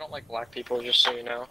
don't like black people, just so you know.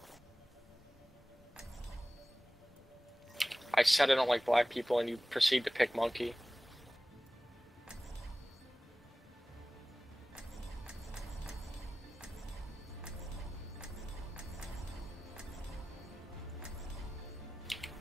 I said I don't like black people, and you proceed to pick monkey.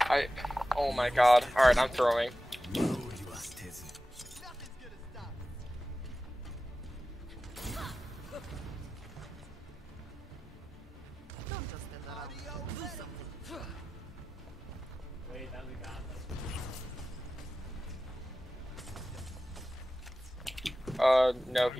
I. Oh my god. Alright, I'm throwing.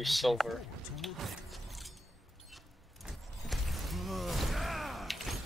Silver.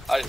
I.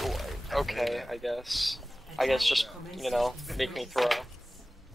Okay, I guess. I guess just, you know, make me throw.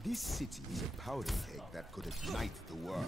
This city is a powder keg that could ignite the world.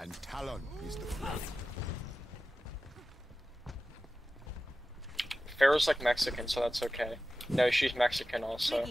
And Talon is the flame. Pharah's like Mexican, so that's okay. No, she's Mexican also.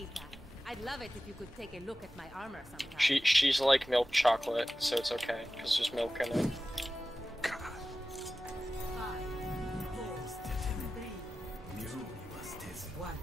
Brigitte, I'd love it if you could take a look at my armor sometime. She she's like milk chocolate, so it's okay because there's milk in it. Five, four, three, two, one.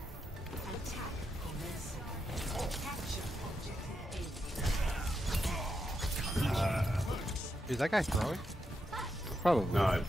Attack commencing. Capture objective A. Is that guy throwing? Probably. No,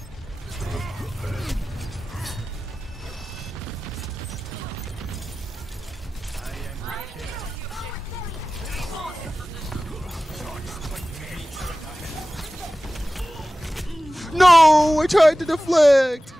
I- No! I tried to deflect!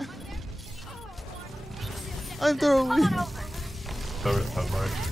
I'm throwing. Sorry, I'm right.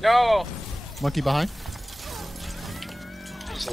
No, Monkey behind. he's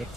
rip.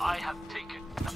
I have taken the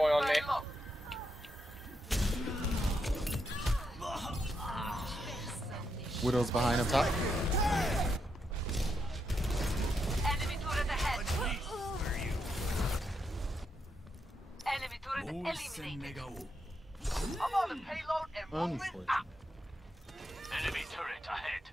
got monkey boy on me. Widow's behind up top. Enemy turret ahead. Enemy turret eliminated. I'm on the payload and moving up. Ah. Enemy turret ahead.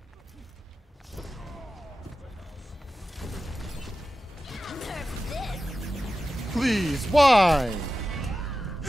Please, why?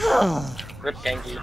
Rip Genji.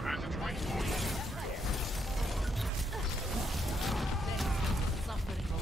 suffering of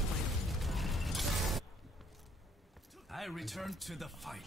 I return to the fight.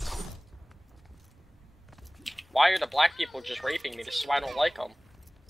Why are the black people just raping me? This is why I don't like them.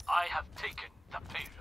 I have taken the payload.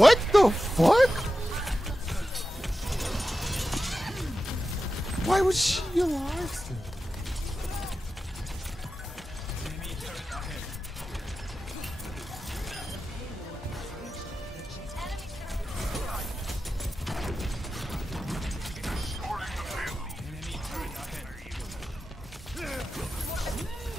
What the fuck? Why was she alive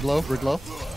still? Brig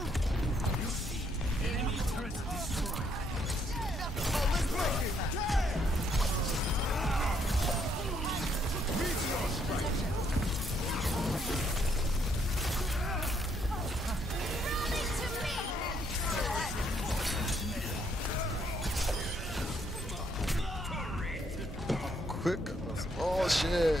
shit.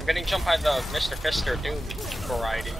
I'm getting jumped by the Mr. Fister Doom variety.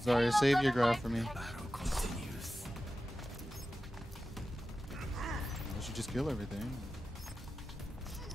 Sorry, save your graph for me. I should just kill everything.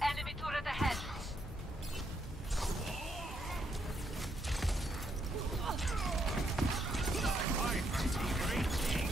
Enemy turret ahead.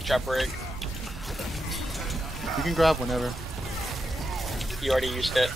Jump rig. You can grab whenever. You already used it.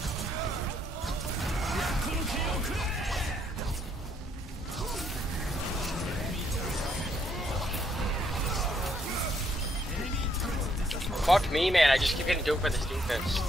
Fuck me, man. I just keep getting duped by this defense.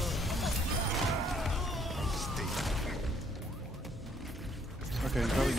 Okay, you probably.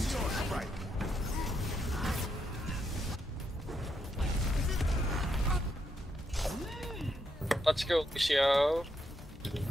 Let's go, Lucio.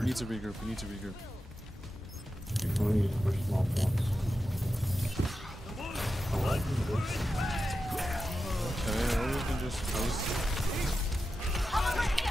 We need to regroup. We need to regroup. Before you push small points. Okay, or we can just place.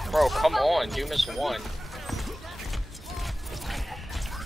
Bro, come on. you missed one.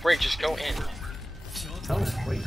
Break, just go in. Tell us, wait.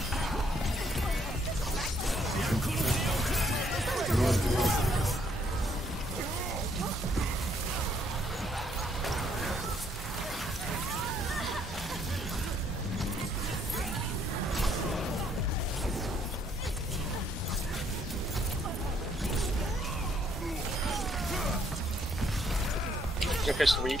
Doom is weak.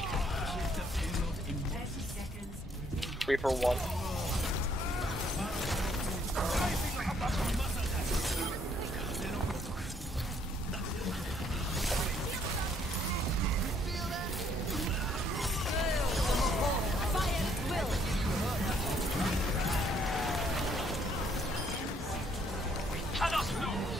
Reaper one.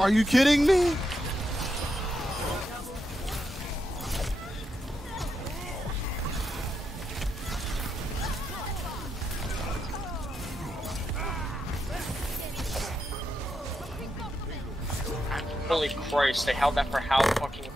Are you kidding me? Holy Christ, they held that for how fucking.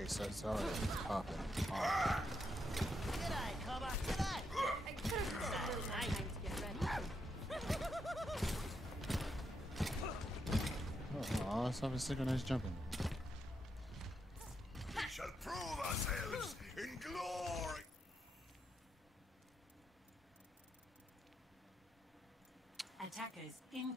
Jesus Christ, that's already popping. off. G'day, Cobber. G'day. Oh, a synchronized jumping.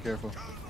Play careful.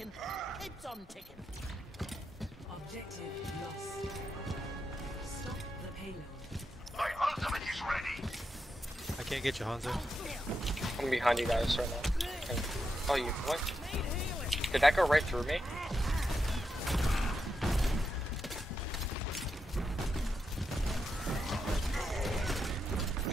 Takes a licking. Keeps on ticking. Objective lost. Stop the payload. My ultimate is ready. I can't get you, Hanzo. I'm behind you guys right now. Okay. Oh, you what? Did that go right through me?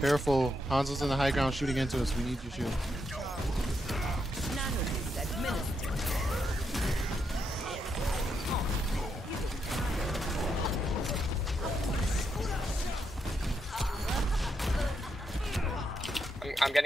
Careful. Hanzo's in the high ground shooting into us. We need your shield.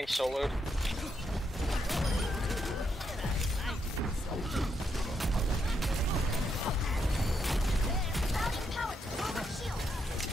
Getting soloed.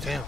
Damn.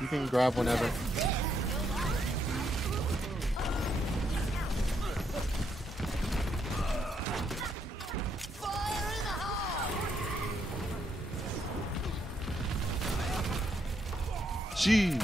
You can grab whenever. Jeez.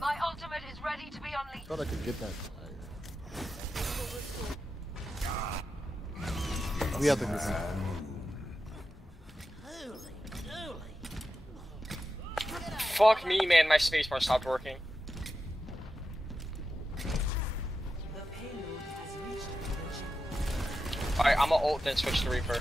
My ultimate is ready to be unleashed. Thought I could get that. We have to group. Holy, holy. Fuck me, man. My spacebar stopped working. The payload has reached the ship. Alright, I'm gonna ult then switch to Reaper.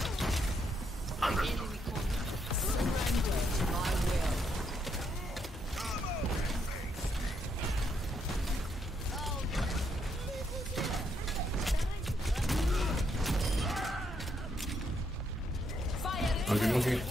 Monkey, monkey.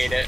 She ate it.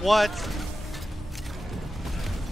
What?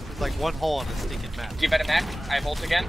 There's like one hole on the stinking map. Do you bet a mech? I have ult again.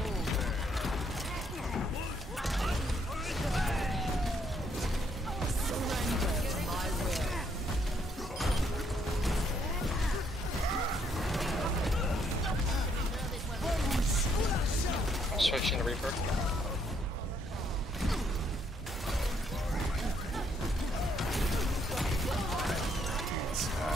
Switching to Reaper.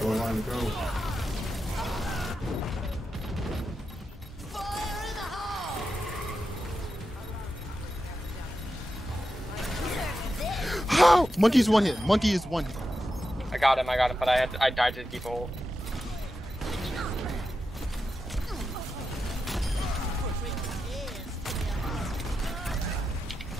Go line, go. How? Monkey's one hit. Monkey is one hit. I got him, I got him, but I had I died to the default.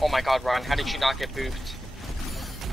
Oh my god, Ron, how did you not get booped?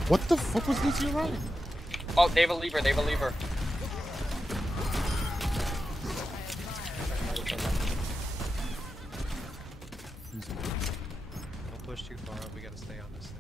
What the fuck was Lucio running? Oh, they have a lever, they have a lever. Don't push too far up. We gotta stay on this thing.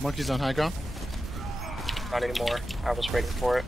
Monkey's on high ground. Not anymore. I was waiting for it.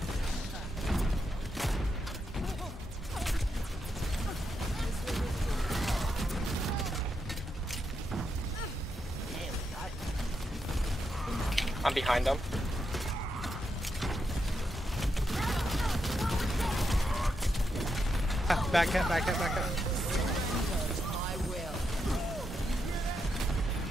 I'm behind them. Ah, back up, back up, back up.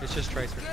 It's just Tracer.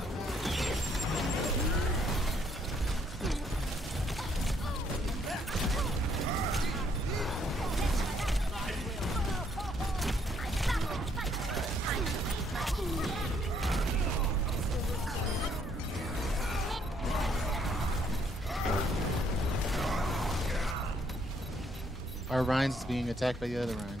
Our Rein's being attacked by the other Ryan.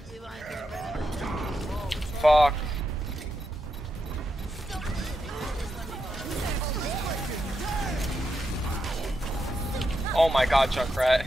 Fuck. Oh my god, Junkrat.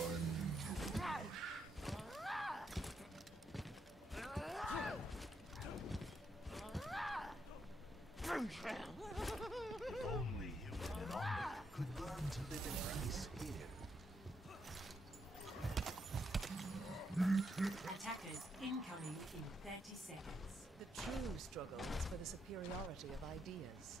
Struggle is for the superiority of ideas.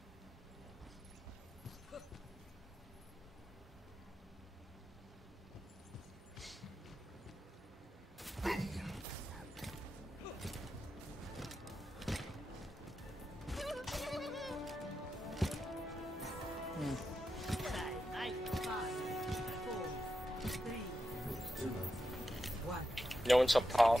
No one's up top.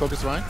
Focus Ryan?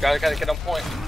Gotta gotta get on point.